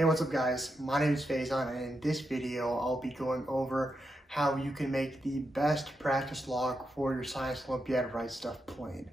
Hey, what's up guys? My name is Faison and in this video I'll be going over how you can make the best practice log for your Science Olympiad Wright Stuff plane.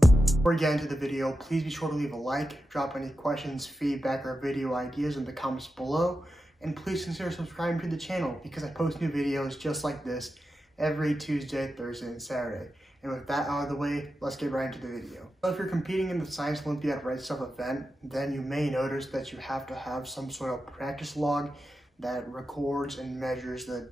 Before we get into the video, please be sure to leave a like, drop any questions, feedback, or video ideas in the comments below, and please consider subscribing to the channel because I post new videos just like this every Tuesday, Thursday, and Saturday. And with that out of the way, let's get right into the video. So if you're competing in the Science Olympiad Wright Stuff event, then you may notice that you have to have some sort of practice log that records and measures the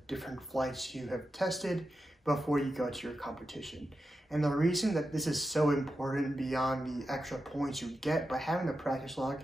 different flights you have tested before you go to your competition. And the reason that this is so important beyond the extra points you get by having the practice log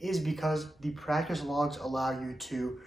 is because the practice logs allow you to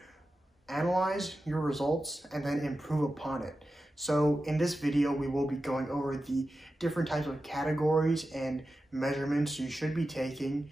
analyze your results and then improve upon it. So in this video, we will be going over the different types of categories and measurements you should be taking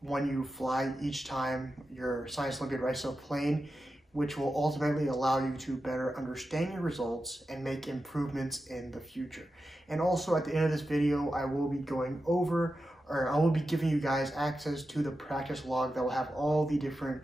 when you fly each time your Science Olympiad Stuff plane, which will ultimately allow you to better understand your results and make improvements in the future. And also at the end of this video, I will be going over, or I will be giving you guys access to the practice log that will have all the different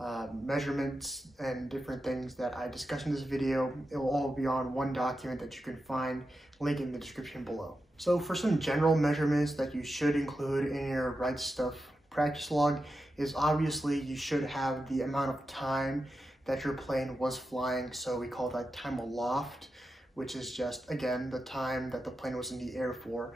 uh, measurements and different things that I discuss in this video. It will all be on one document that you can find, link in the description below. So for some general measurements that you should include in your Wright Stuff practice log is obviously you should have the amount of time that your plane was flying. So we call that time aloft, which is just, again, the time that the plane was in the air for.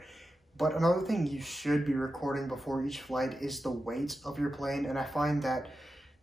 But another thing you should be recording before each flight is the weight of your plane. And I find that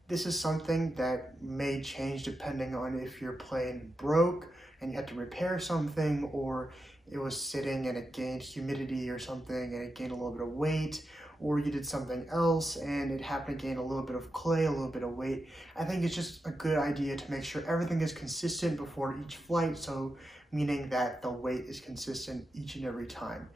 this is something that may change depending on if your plane broke and you had to repair something or it was sitting and it gained humidity or something and it gained a little bit of weight or you did something else and it happened to gain a little bit of clay, a little bit of weight. I think it's just a good idea to make sure everything is consistent before each flight, so meaning that the weight is consistent each and every time.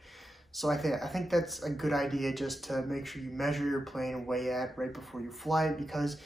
So I think I think that's a good idea just to make sure you measure your plane weigh at right before you fly because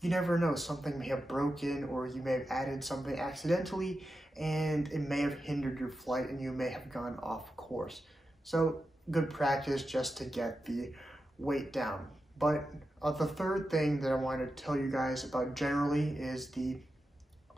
you never know, something may have broken or you may have added something accidentally and it may have hindered your flight and you may have gone off course. So good practice just to get the weight down. But uh, the third thing that I want to tell you guys about generally is the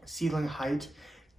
ceiling height,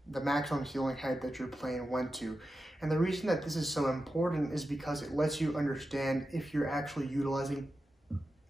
the maximum ceiling height that your plane went to. And the reason that this is so important is because it lets you understand if you're actually utilizing,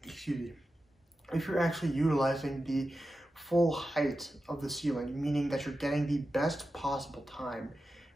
excuse me, if you're actually utilizing the full height of the ceiling, meaning that you're getting the best possible time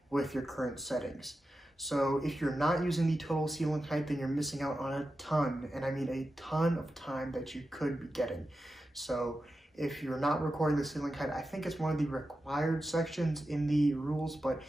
with your current settings. So if you're not using the total ceiling height, then you're missing out on a ton, and I mean a ton of time that you could be getting. So if you're not recording the ceiling height, I think it's one of the required sections in the rules, but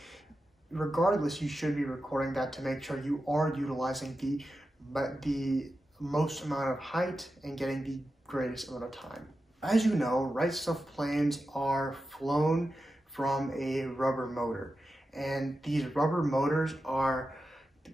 regardless, you should be recording that to make sure you are utilizing the, but the most amount of height and getting the greatest amount of time. As you know, Wright Stuff planes are flown from a rubber motor. And these rubber motors are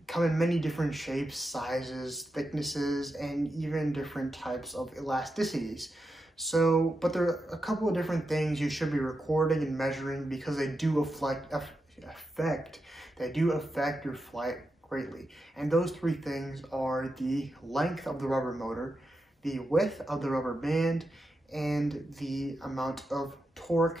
come in many different shapes, sizes, thicknesses, and even different types of elasticities. So, but there are a couple of different things you should be recording and measuring because they do affect, affect they do affect your flight greatly. And those three things are the length of the rubber motor, the width of the rubber band, and the amount of torque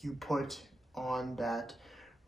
you put on that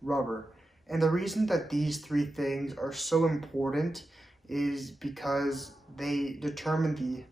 rubber. And the reason that these three things are so important is because they determine the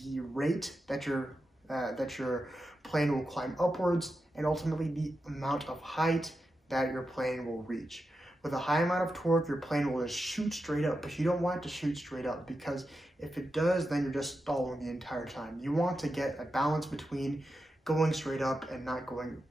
the rate that your uh, that your plane will climb upwards and ultimately the amount of height that your plane will reach. With a high amount of torque, your plane will just shoot straight up, but you don't want it to shoot straight up because if it does, then you're just stalling the entire time. You want to get a balance between going straight up and not going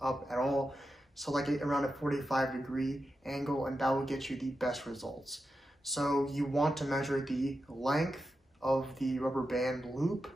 up at all. So like around a 45 degree angle and that will get you the best results. So you want to measure the length of the rubber band loop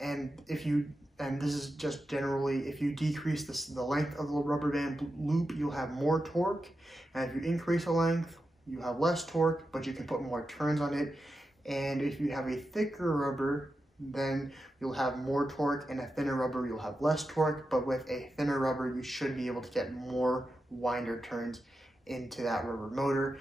and if you and this is just generally if you decrease this, the length of the rubber band loop you'll have more torque. And if you increase the length you have less torque but you can put more turns on it. And if you have a thicker rubber then you'll have more torque. And a thinner rubber you'll have less torque. But with a thinner rubber you should be able to get more winder turns into that rubber motor.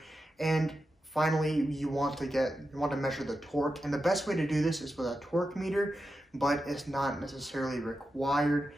And finally, you want to get, you want to measure the torque. And the best way to do this is with a torque meter, but it's not necessarily required.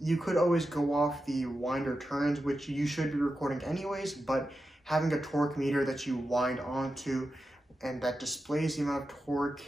You could always go off the winder turns, which you should be recording anyways, but having a torque meter that you wind onto and that displays the amount of torque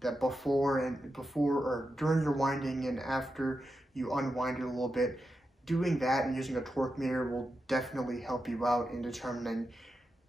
that before and before or during your winding and after you unwind it a little bit, doing that and using a torque meter will definitely help you out in determining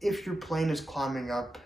if your plane is climbing up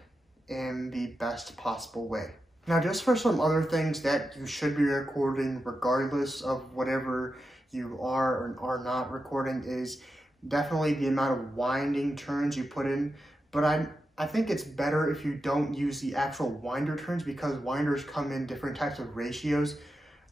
in the best possible way. Now, just for some other things that you should be recording regardless of whatever you are or are not recording is definitely the amount of winding turns you put in. But I I think it's better if you don't use the actual winder turns because winders come in different types of ratios.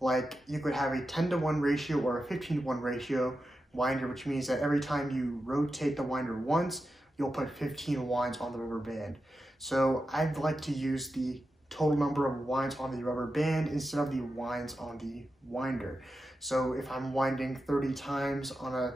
Like you could have a 10 to 1 ratio or a 15 to 1 ratio winder, which means that every time you rotate the winder once, you'll put 15 winds on the rubber band. So I'd like to use the total number of winds on the rubber band instead of the winds on the winder. So if I'm winding 30 times on a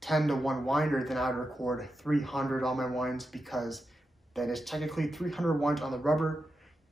10 to 1 winder, then I'd record 300 on my winds because that is technically 300 winds on the rubber,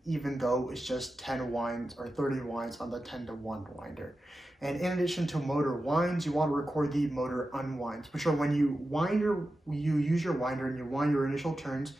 even though it's just 10 winds or 30 winds on the 10 to 1 winder. And in addition to motor winds, you want to record the motor unwinds, which are when you wind your, you use your winder and you wind your initial turns,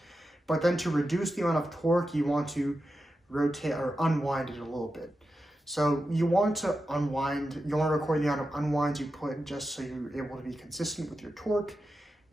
but then to reduce the amount of torque, you want to rotate or unwind it a little bit. So you want to unwind, you want to record the amount of unwinds you put just so you're able to be consistent with your torque.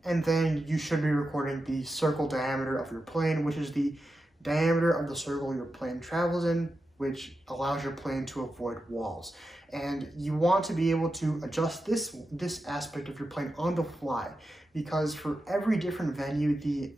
And then you should be recording the circle diameter of your plane, which is the diameter of the circle your plane travels in, which allows your plane to avoid walls. And you want to be able to adjust this, this aspect of your plane on the fly because for every different venue, the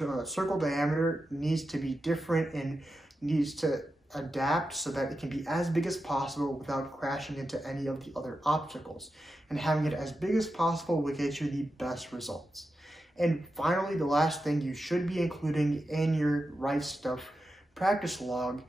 uh, circle diameter needs to be different and needs to adapt so that it can be as big as possible without crashing into any of the other obstacles. And having it as big as possible will get you the best results. And finally, the last thing you should be including in your Wright Stuff practice log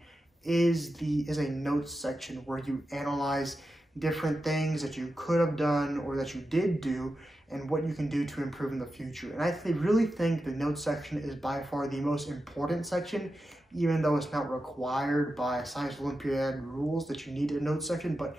is the is a notes section where you analyze different things that you could have done or that you did do and what you can do to improve in the future. And I th really think the notes section is by far the most important section, even though it's not required by Science Olympiad rules that you need a notes section, but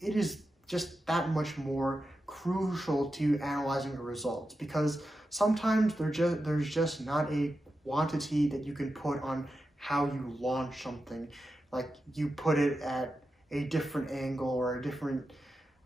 it is just that much more crucial to analyzing the results because sometimes just, there's just not a quantity that you can put on how you launch something. Like you put it at a different angle or a different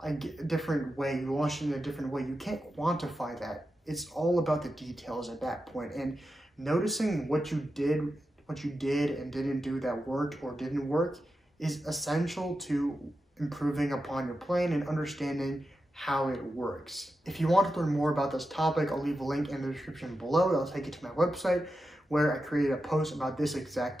a different way, you launch it in a different way. You can't quantify that. It's all about the details at that point. And noticing what you did, what you did and didn't do that worked or didn't work is essential to improving upon your plane and understanding how it works. If you want to learn more about this topic, I'll leave a link in the description below. That'll take you to my website where I created a post about this exact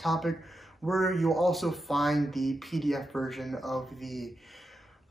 topic where you'll also find the PDF version of the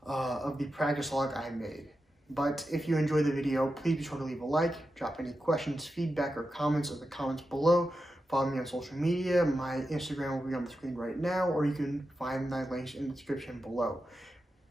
uh, of the practice log I made. But if you enjoyed the video, please be sure to leave a like, drop any questions, feedback, or comments in the comments below. Follow me on social media. My Instagram will be on the screen right now, or you can find my links in the description below.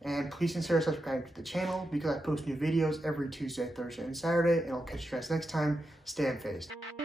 And please consider subscribing to the channel because I post new videos every Tuesday, Thursday, and Saturday. And I'll catch you guys next time. Stay Unphayzed.